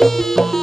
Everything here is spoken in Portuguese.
Música